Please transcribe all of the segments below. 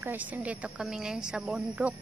guys, nandito kami ngayon sa bundok.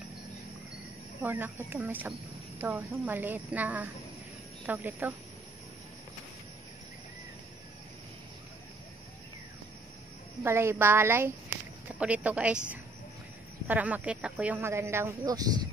O, nakit kami sa to, yung maliit na tawag dito. Balay-balay. Ako dito guys, para makita ko yung magandang views.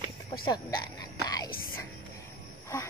Dito ko sa hagdanan guys. Ha.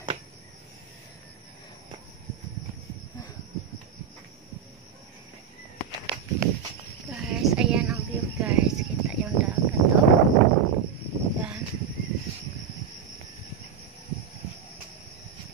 Guys, ayan ang view guys. Kita yung dagat oh. Yan.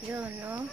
Yun, no?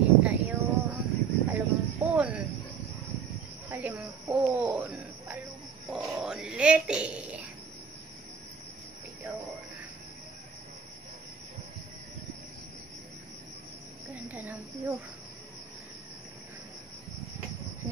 Kita yung palumpon. Palimpon. Palumpon. Leti. Yun. Ganda ng view.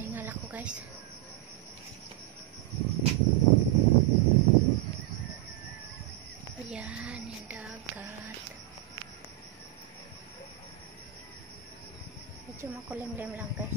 Naningal ako guys. Ayan, yung dagat. Medyo makulimlim lang guys.